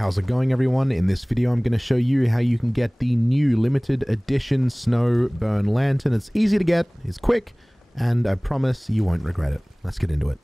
How's it going everyone? In this video I'm going to show you how you can get the new limited edition snow burn lantern. It's easy to get, it's quick, and I promise you won't regret it. Let's get into it.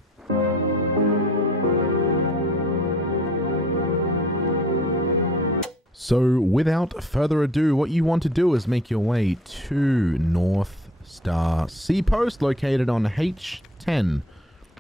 So without further ado, what you want to do is make your way to North Star Sea Post located on H10.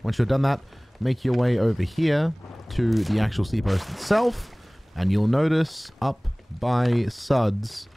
Once you've done that, make your way over here to the actual sea post itself, and you'll notice up by Suds,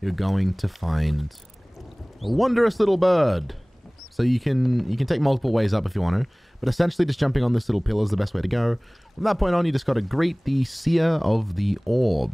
you're going to find a wondrous little bird. So you can you can take multiple ways up if you want to, but essentially just jumping on this little pillar is the best way to go. From that point on, you just got to greet the Seer of the Orb.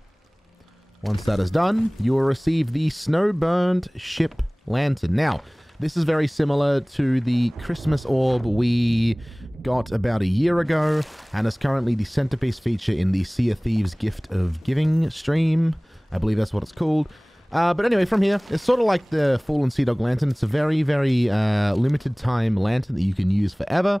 Once that is done, you will receive the Snowburned Ship Lantern. Now, this is very similar to the Christmas Orb we got about a year ago, and is currently the centerpiece feature in the Sea of Thieves Gift of Giving stream. I believe that's what it's called. Uh, but anyway, from here, it's sort of like the Fallen Sea Dog Lantern. It's a very, very uh, limited time lantern that you can use forever.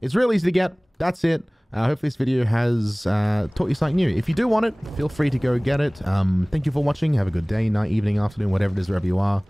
It's real easy to get. That's it. Uh, hopefully this video has uh, taught you something new. If you do want it, feel free to go get it. Um, thank you for watching. Have a good day, night, evening, afternoon, whatever it is, wherever you are.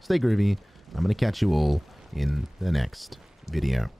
Stay groovy. I'm going to catch you all in the next video.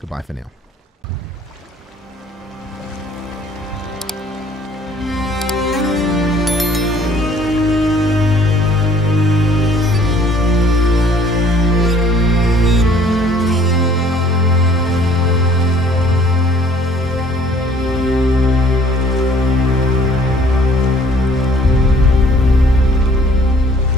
Goodbye for now.